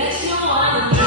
Version 1